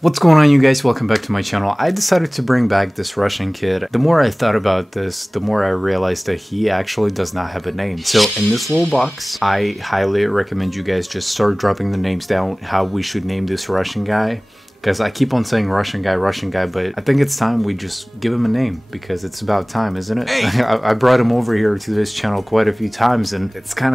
What's going on you guys? Welcome back to my channel. I decided to bring back this Russian kid. The more I thought about this, the more I realized that he actually does not have a name. So in this little box, I highly recommend you guys just start dropping the names down how we should name this Russian guy because I keep on saying Russian guy, Russian guy, but I think it's time we just give him a name because it's about time, isn't it? Hey. I, I, brought him over here to this channel quite a few times, and it's kind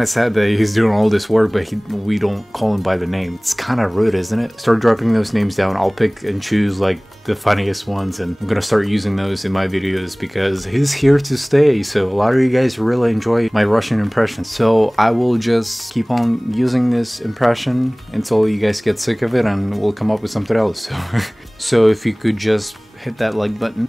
of sad that he's doing all this work, but he, we don't call him by the name. It's kind of rude, isn't it? Start dropping those names down. I'll pick and choose like the funniest ones and I'm gonna start using those in my videos because he's here to stay. So a lot of you guys really enjoy my Russian impression. So I will just keep on using this impression until you guys get sick of it and we'll come up with something else. So, so if you could just hit that like button.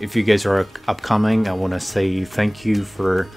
If you guys are upcoming I want to say thank you for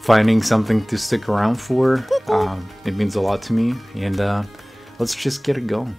finding something to stick around for. Um, it means a lot to me and uh, let's just get it going.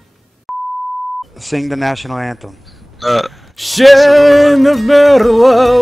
Sing the national anthem. Uh, Ще не вмерла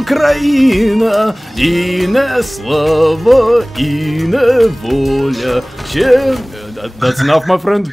Україна, і не слава, і не воля. Ще... That's enough, my friend.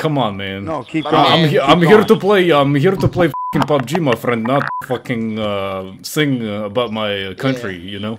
Come on, man. No, keep going. I'm, keep I'm here to play. I'm here to play fucking PUBG, my friend, not fucking uh, sing about my country. Yeah. You know.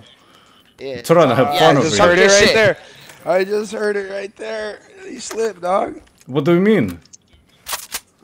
Yeah. Trying to have uh, fun yeah, I just heard it right there. I just heard it right there. You slipped, dog. What do you mean?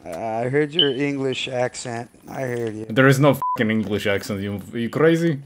I heard your English accent. I heard you. There is no fucking English accent. You, you crazy?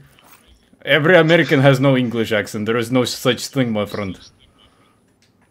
Every American has no English accent. There is no such thing, my friend.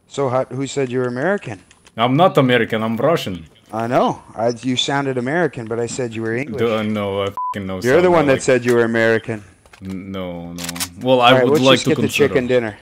So how, who said you're American? I'm not American. I'm Russian. I know. I, you sounded American, but I said you were English. Uh, no, I fucking know. You're the one that said you were American. No, no. Well, I right, would like to get the chicken dinner.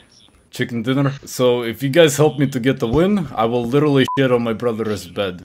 Chicken dinner. So if you guys help me to get the win, I will literally shit on my brother's bed.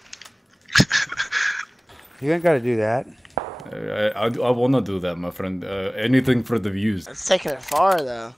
you ain't got to do that. I, I, I want to do that, my friend. Uh, anything for the views. It's taking it far, though.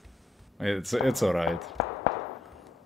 It's it's alright.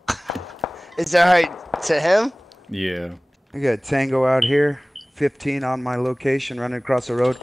Is that right to him? Yeah. I got Tango out here, 15 on my location, running across the road.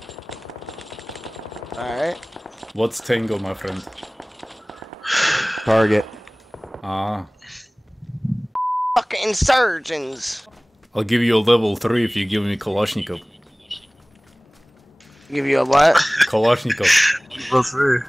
Alright. What's Tango, my friend? Target. Ah. Fucking surgeons. I'll give you a level 3 if you give me Kalashnikov. Give you a what? Kalashnikov. level 3.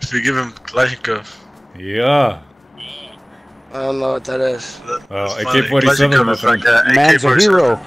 If you give him Kalashnikov. Yeah. I don't know what that is. Uh, AK-47, my friend. Like Man's a hero.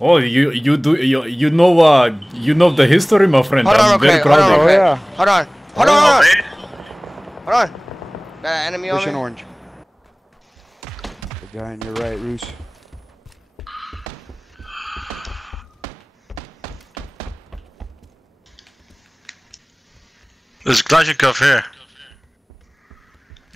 Oh, you you do you you know uh you know the history, my friend. Hold I'm on, very okay, proud hold of on, you. okay. Oh, yeah. Hold on, hold on, hold on. Hold on. Got an enemy Push on me. orange. The guy on your right, Roos. There's Glashikov here.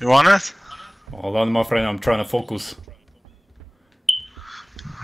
You want it? Hold on, my friend. I'm trying to focus.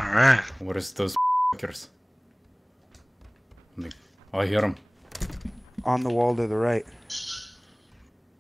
Alright. What is those fuckers? I hear them. On the wall to the right.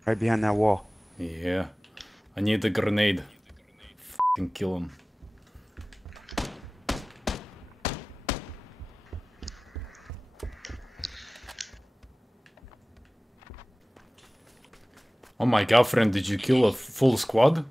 Right behind that wall. Yeah. I need a grenade. Fucking kill him. Oh my god, friend, did you kill a full squad?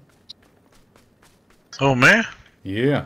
Oh, man? Yeah.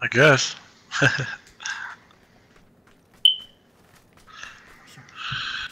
I guess.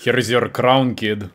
Here is your crown, kid.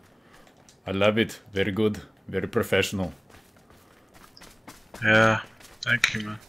I love it. Very good. Very professional. Yeah. Thank you, man.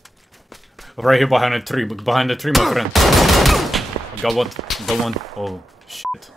Right here behind the tree. Behind the tree, my friend. I got one. Got one. Oh, shit.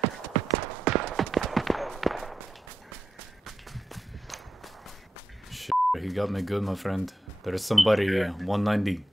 He got me good, my friend. There's somebody yeah. 190.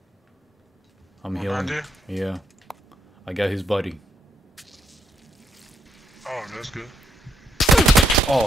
I'm 190? healing. Yeah. I got his body. Oh, that's good. Oh.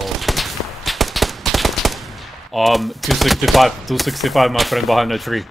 Um, 265. 265, my friend, behind the tree.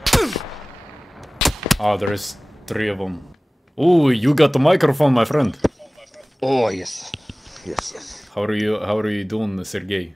Oh, there is three of them. Oh, you got the microphone, my friend. Oh, yes. Yes, yes. How are you, how are you doing, Sergey?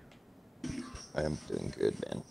I am doing good, man.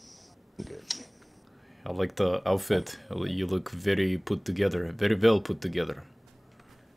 I like the outfit. You look very put together, very well put together.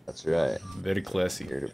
That's right. Very classy. You're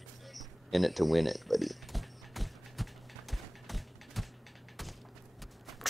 in it to win it, buddy.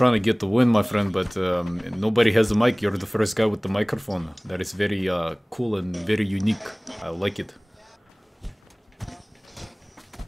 trying to get the win, my friend, but um, nobody has a mic. You're the first guy with the microphone. That is very uh, cool and very unique. I like it.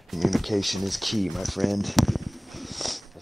Communication is key, my friend.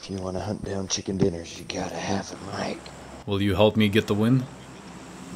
If you want to hunt down chicken dinners, you gotta have a mic. Will you help me get the win?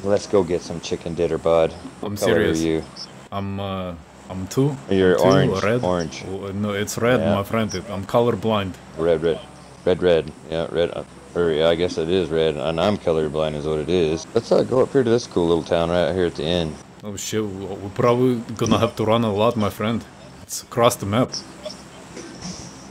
Let's go get some chicken dinner, bud. I'm color serious. Are you? I'm uh, I'm two. You're two, orange, Red. orange. Oh, no, it's red, Yeah. my friend. I'm colorblind. Red, red, red, red. Yeah, red. Uh, or yeah, I guess it is red, and I'm colorblind, is what it is. Let's uh, go up here to this cool little town right here at the end. Oh shit, we're probably gonna have to run a lot, my friend. It's across the map.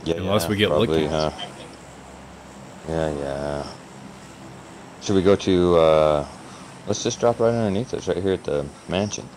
Yeah, Unless we get probably, lucky. huh? Yeah, yeah. Should we go to? uh Let's just drop right underneath us, right here at the mansion.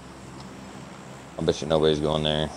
I bet you nobody's going there.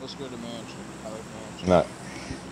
Let's go to mansion. I like mansion. Not.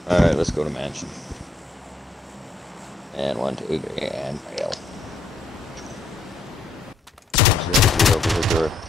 All right, let's go to mansion. And one, two, three, and fail. Over here, door.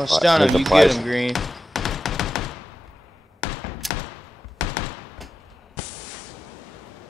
I'll stun him. a You fire- get him, Green.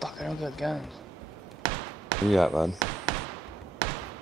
Fuck, I don't got guns. Who you got, bud?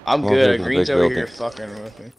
I'm Well, good. there's Green's over building. here fucking with me.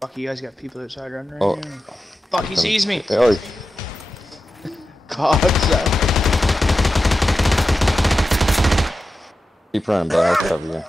Fuck, you guys got people outside running right Oh. now. Fuck, he sees me. Oh, God, son. keep running, bud. I'll cover you.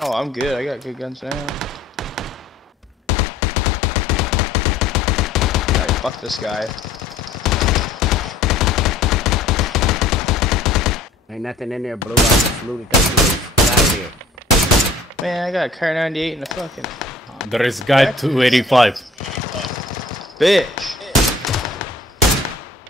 Oh, I'm good. I got good guns now. Fuck this guy. Ain't nothing in there, blue. I just looted that place. Get out of here. Man, I got a Kar98 and a fucking There is guy 285. bitch.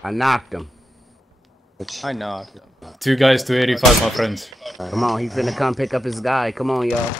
I knocked him. I knocked him. Two guys 285, my friends. Come on, he's finna come pick up his guy. Come on, y'all.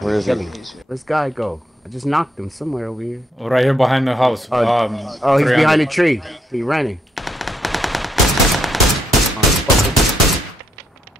where is Kill he? him. Where's guy go? I just knocked him somewhere over here. Right here behind the house. Oh, um, Oh, he's 300. behind the tree. He running.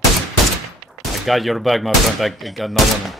I got your back, my friend. I, I got no one.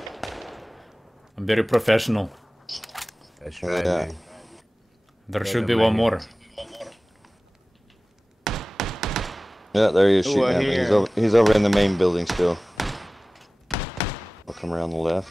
I'm very professional. That's right, Yeah. man. There should be one more. Yeah, there he is shooting I at me. He's over, he's over in the main building still. I'll come around the left.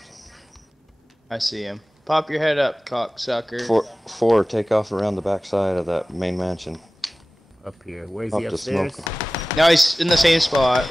I see him. Pop your head up, cocksucker. Four, four, take off around the back side of that main mansion. Up here. Where's Up he to upstairs? smoke. Now he's in the same spot.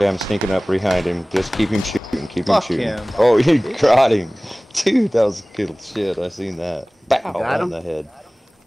Yeah, I'm sneaking up behind him. Just keep him shooting. Keep him Fuck shooting. him. Oh, you got him. Dude, that was good shit. I seen that. Bow got on him? the head.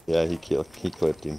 Yeah, he killed. He clipped him.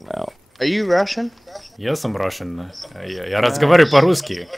Wow. Are you Russian? Yes, I'm Russian. Uh, Я, я разговариваю по-русски.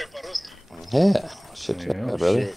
Yeah. Shit, Yeah, yeah, brother. shit.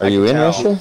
Are you in tell. Russia?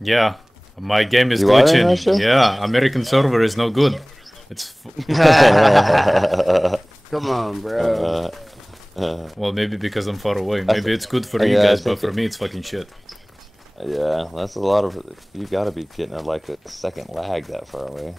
Yeah, my game is You glitching. Russia? Yeah, American server is no good. It's f- Come on, bro. Uh, well, maybe because I'm far away. Maybe it's good for you yeah, guys, but for it- me it's fucking shit. Yeah, that's a lot of. You gotta be getting a, like a second lag that far away.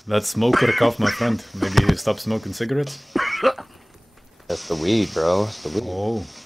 That smoker cough, my friend. Maybe you stop smoking cigarettes. That's the weed, bro. That's the weed. Oh, That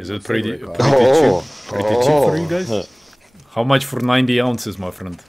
is it pretty pretty. Oh, cheap? Pretty cheap for you guys? oh. How much for 90 ounces, my friend?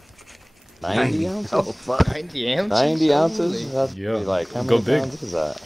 90 ounces? Oh, fuck. 90 ounces? 90 ounces? That's Yeah, yeah. like, how go many big. pounds is that?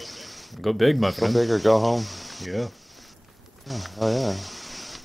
Go big, my friend. Go big or go home? Yeah. Oh, yeah.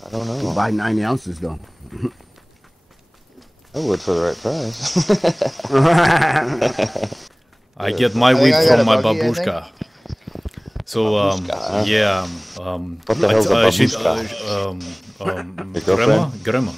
I don't know. Buy 90 ounces, though. I would for the right price. I get my weed think I got from my buggy, I babushka. So um yeah um What the hell's a uh, she, uh, um um grandma grandma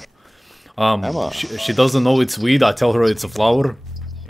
um Grandma. she, she doesn't know it's weed. I tell her it's a flower,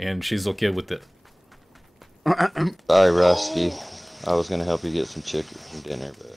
and she's okay with it. Sorry, Rusty. I was gonna help you get some chicken for dinner, but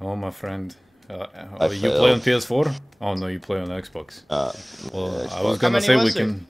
Oh my friend, uh, uh, you play on. PS4? Oh no, you play on Xbox. uh, Well, yeah, I was gonna say we was there? can.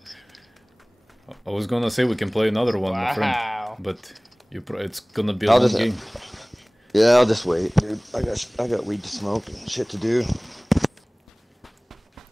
I was gonna say we can play another one, my friend. But you, pro- it's gonna be a I'll long just- game. Yeah, I'll just wait, dude. I got I got weed to smoke and shit to do.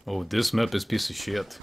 Oh, this map is piece of shit.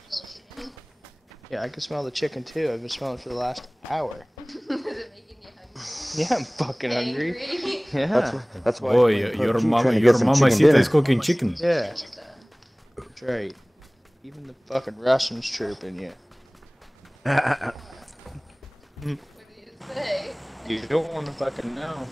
Yeah, I can smell the chicken too. I've been smelling it for the last hour. Is it making you hungry? Yeah, I'm fucking hungry. Angry? Yeah. That's why. Boy, I'm your trying mama, your some mama Sita is cooking chicken. Yeah. straight. Even the fucking Russians chirping you. What do you say? You don't want to fucking know.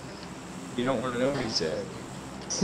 You don't want to know what he said.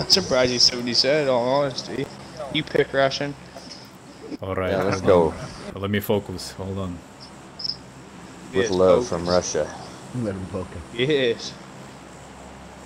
I'm surprised he said what he said, in all honesty. You pick Russian. Alright, Yeah, let's go. on. Let me focus. Hold on. With Yes, love focus. from Russia. Let him poke it. Yes.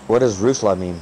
What does Rusla mean?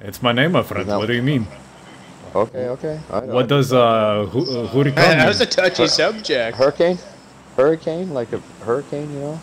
It's my name, my friend. No. What do you mean? Okay, okay. I. What does uh, hu- uh hurricane that was mean? a touchy subject. Hurricane? Hurricane? Like a hurricane, you know?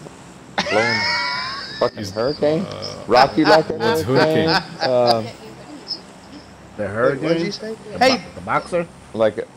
Blowing fucking hurricane? Rock you like a what's hurricane? Um, The Wait, what did you hurricane? say? The, Hey! bo- the boxer? like a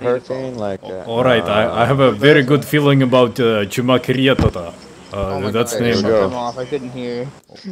hurricane? Like a, Alright, I, I have a very good feeling about uh, Chumakriatota. Uh, Oh that's God, name. There go. off. I couldn't hear.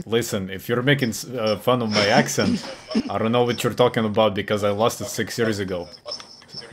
Listen, if you're making uh, fun of my accent, I don't know what you're talking about because I lost it six years ago.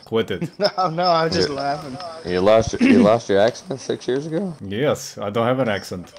Quit it. No, no, I'm just Yeah. laughing. You lost you lost your accent six years ago? Yes, I don't have an accent.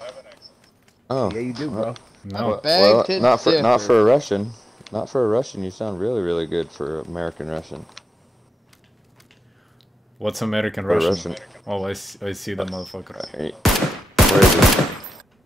Oh. Yeah, you do, bro. No. Beg Well, not for not for a Russian. Not for a Russian. You sound really really good for American Russian. What's American Russian? Russian. Oh, I see, I see the motherfucker. Right. Where is it?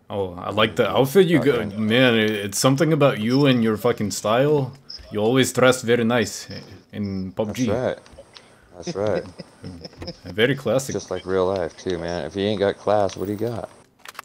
Oh, I like the outfit you got. Man, it's something about you and your fucking style. You always dress very nice in PUBG. That's right. That's right. Very classic. Just like real life too, man. If you ain't got class, what do you got?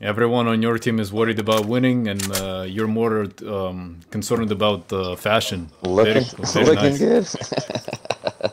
Everyone on your team is worried about winning, and uh, you're more um, concerned about uh, fashion. Looking, very, very looking nice. good.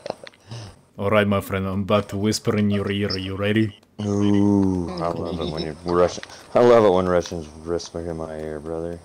All right, my friend, I'm about to whisper in your ear. Are you ready? Ooh, I love it when you're Russian. I love it when Russians whisper in my ear, brother.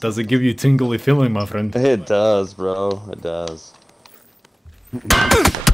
Does it give you tingly feeling, my friend? It does, bro. It does.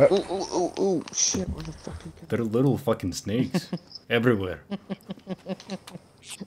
ooh, ooh, ooh, ooh, shit! Where the fuck you get? They're little fucking snakes everywhere.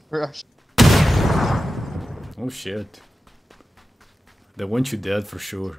Rush. Oh shit. They want you dead for sure.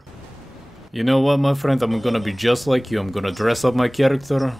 You know what, my friend? I'm gonna be just like you. I'm gonna dress up my character.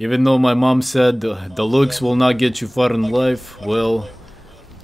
Even though my mom said uh, the looks will not get you far in life, well,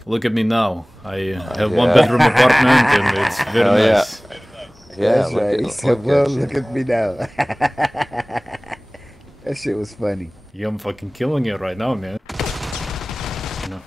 look at me now. I uh, have one bedroom apartment and it's very yeah. nice. Yeah, That's look right. at, He look said, well, at you. look at me now. that shit was funny. Yeah, I'm fucking killing it right now, man. No.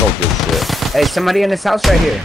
Oh, good shit. Hey, somebody in this house right here.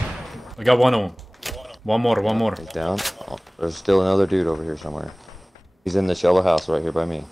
I got one on. One more, one more. He's down. Oh, there's still another dude over here somewhere. He's in this yellow house right here by me.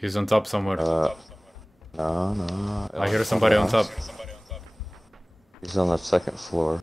He's on top somewhere. Uh, no, no. I hear somebody on top. He's on the second floor.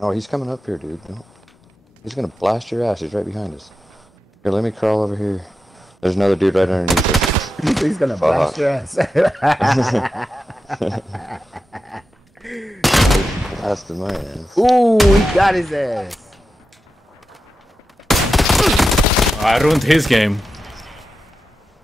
Oh, he's coming up here, dude. No. He's gonna blast your ass. He's right behind us. Here, let me crawl over here. There's another dude right underneath us. He's gonna Fuck. blast your ass. Blasted my ass. Ooh, he got his ass. Oh, I ruined his game.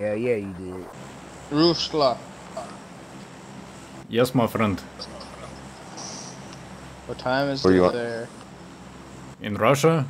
Yeah, yeah, you did. Rusla. Yes, my friend. What time is Where you it there? In Russia?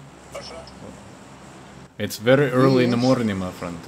It's very early in the morning, my friend.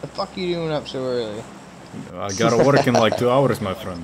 The fuck you doing up so early? I gotta work in like two hours, my friend.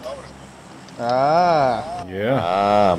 Ah. Yeah, Ah,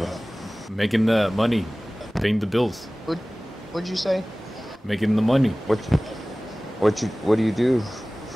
making the money, paying the bills, What? What'd you say? making the money. what? What you? What do you do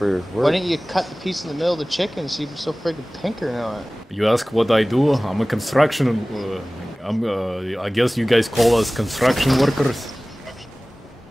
for work? Why didn't you cut the piece in the middle of the chicken so you were so freaking pink or not? You ask what I do? I'm a construction. Uh, I'm. Uh, I guess you guys call us construction workers.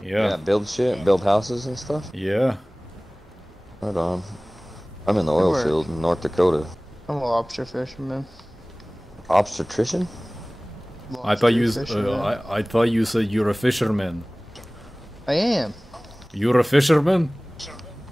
yeah, Yeah, build shit, build houses and stuff. yeah. Right on. I'm in the oil work. field in North Dakota. I'm a lobster fisherman. Obstetrician? I thought you. Uh, I, I thought you said you're a fisherman. I am. You're a fisherman.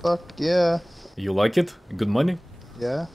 Fuck yeah. You like it? Good money. Yeah.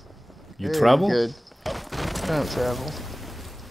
You Very travel? Good. I don't travel.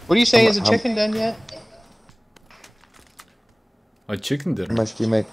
What do you say? How Is the mu- how- chicken done yet? A chicken dinner. How dinner. much do you make?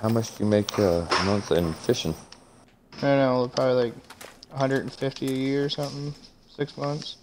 How much do you make uh, a month in fishing? I don't know. Probably like 150 a year or something. Six months.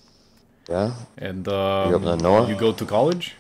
Yeah. And up in the um, north? you go to college?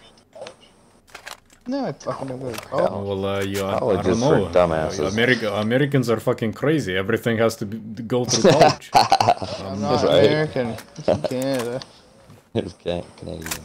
No, I fucking don't go to Oh, college. well, uh, you, I, I don't is for know. dumbasses. America, Americans are fucking crazy. Everything has to be, go through college. I'm not right. American. I'm from Canada. It's Canadian.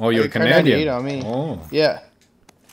Oh, you're Hey, Canadian Canadian. on me. Oh. Yeah.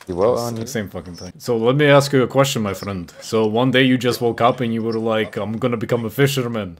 You what on the you? same fucking thing. So let me ask you a question, my friend. So one day you just woke up and you were like, I'm gonna become a fisherman.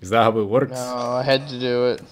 Is that how it works? No, I had to do it.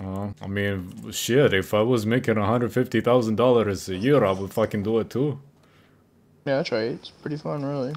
Uh, I mean, shit, if I was making $150,000 a year, I would fucking do it too. Yeah, that's right. It's pretty fun, really.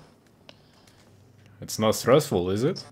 It's not stressful, is it?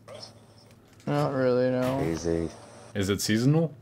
Not really, no. Easy. Is it seasonal?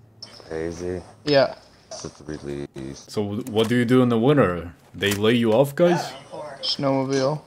Easy. Yeah. It's a release. So what do you do in the winter? They lay you off, guys? Snowmobile.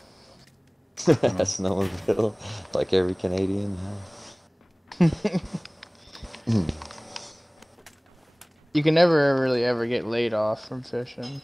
Snowmobile. Like every Canadian. huh? You can never really ever get laid off from fishing.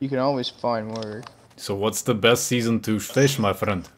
You can always find work. So what's the best season to fish, my friend?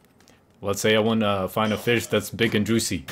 Let's say I want to find a fish that's big and juicy.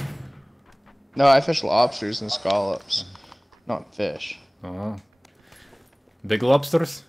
No, I fish lobsters and scallops, not fish. Uh, big lobsters?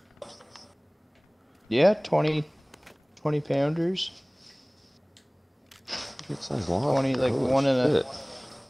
Yeah, 20, 20 pounders. Good size lobster. 20, like Holy one and a- shit.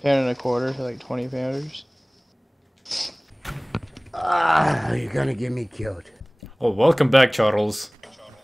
Pound and a quarter for like 20 pounders. Ah, you're gonna get me killed. Oh, welcome back, Charles.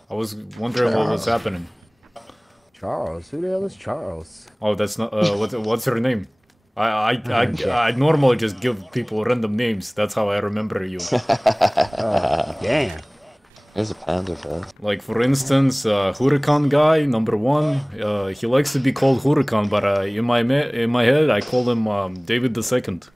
I was wondering what was happening. Charles, who the hell is Charles? Oh, that's not. Uh, what, what's her name? I I, I I normally just give people random names. That's how I remember you. Damn. There's a panda fest. Like for instance, uh, Huracan guy number one. Uh, he likes to be called Huracan, but uh, in my me- in my head I call him um, David the Second.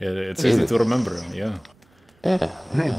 It, it's easy to remember him. Yeah. Yeah.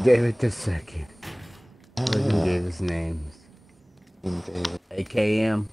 David the second. Look at David's names. King David. AKM.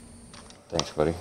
Thanks, buddy.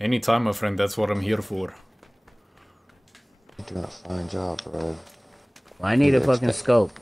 Anytime, my friend. That's what I'm here for. You're doing a fine job, bro. Well, I need a fucking scope.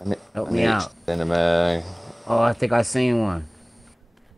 I need, Help I me need out. Cinemag. Oh, I think I seen one.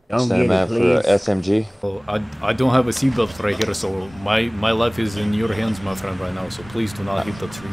Don't get Cinemag it, for please. uh, SMG. Well, I, I don't have a seatbelt right here, so my, my life is in your hands, my friend, right now. So please do not hit the tree.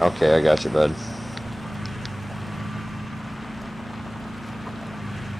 Okay, I got you, bud.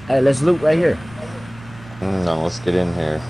Hey, let's loot right here. Mm, No, let's get in here.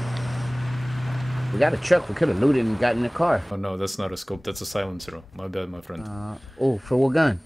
We got a truck. We could have looted and got in the car. Oh no, that's not a scope. That's a silencer. My bad, my friend. Uh, oh, for what gun?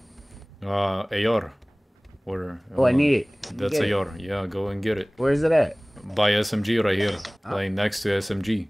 Uh, AR. Or. Oh, I uh, need it. That's Get it. Yeah, go and get it. Where is it at? By SMG right here. Ah. Lying next to SMG.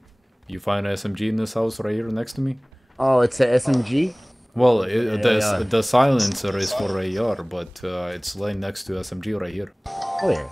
You find SMG in this house right here next to me? Oh, it's a SMG. Well, it, the, AR. the silencer is for AR, but uh, it's laying next to SMG right here. Where?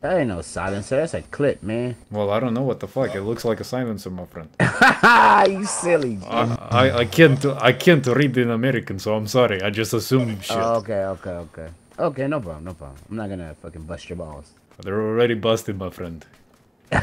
That ain't no silencer. That's a clip, man. Well, I don't know what the fuck. It looks like a silencer, my friend. Ha! you silly. I, I, I can't I can't read in American, so I'm sorry. I just assumed shit. Oh, okay, okay, okay. Okay, no problem, no problem. I'm not gonna fucking bust your balls. They're already busted, my friend. You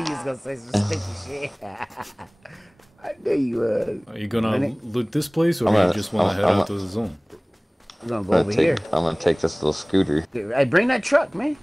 was gonna say some sticky shit. I knew you was. Are you gonna Really? loot this place, or I'm you just want to I'm- head I'm out a- to the zone? We're gonna I'm go gonna, over take, here. I'm gonna take this little scooter. I bring that truck, man.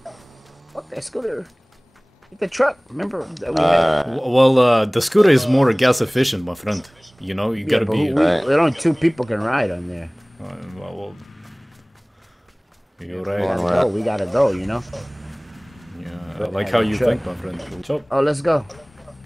Fuck that scooter. Get the truck. Remember that we had. Uh, W- Well, uh, the scooter is more gas efficient, my friend. You know, you Yeah, gotta but be. we, Right. only two people can ride on there. Uh, well, well, you're We gotta Well, go. We gotta go. You know. Yeah, I like I how you truck. think, my friend. So, Oh, let's go.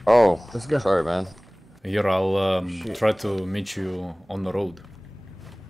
oh, Let's go. sorry, man. Here I'll um, try to meet you on the road.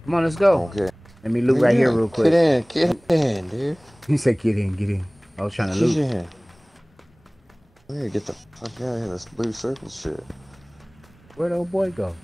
Come on, let's go. Okay. Let me loot right here real quick. Get in, get in, dude. He said, "Get in, get in." I was trying to Get loot. in. We gotta get the fuck out of here. This blue circle shit. Where'd the old boy go?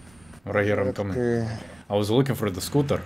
Right here, I'm coming. Here. I was looking for the scooter.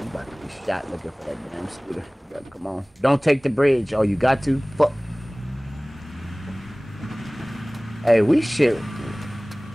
You about to be shot looking for that damn scooter. Come on. Don't take the bridge. Oh, you got to? Fuck. Hey, we should.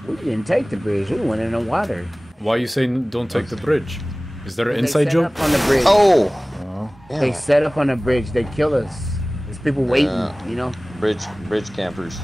We didn't take the bridge. We went in the water. Why are you saying don't take the bridge? Is there an They inside set joke? up on the bridge. Oh! They Yeah. set up on the bridge. They kill us. There's people waiting. Yeah. You know. Bridge, bridge campers.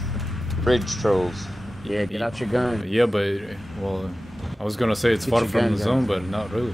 Bridge trolls. Yeah. Get out your gun. Yeah, but well, I was gonna say it's Get far from gun, the guys. zone, but not really.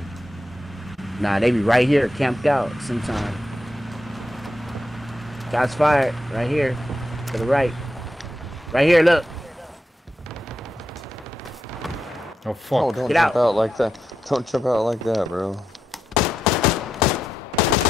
Nah, they be right here, camped out sometime. Shots fired. Right here. To the right. Right here, look. Oh fuck! Oh, don't Get jump out. out. like that. Don't jump out like that, bro.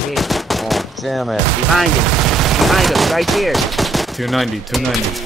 Yeah, Oh, damn it. behind us. Behind us, right here. 290, 290.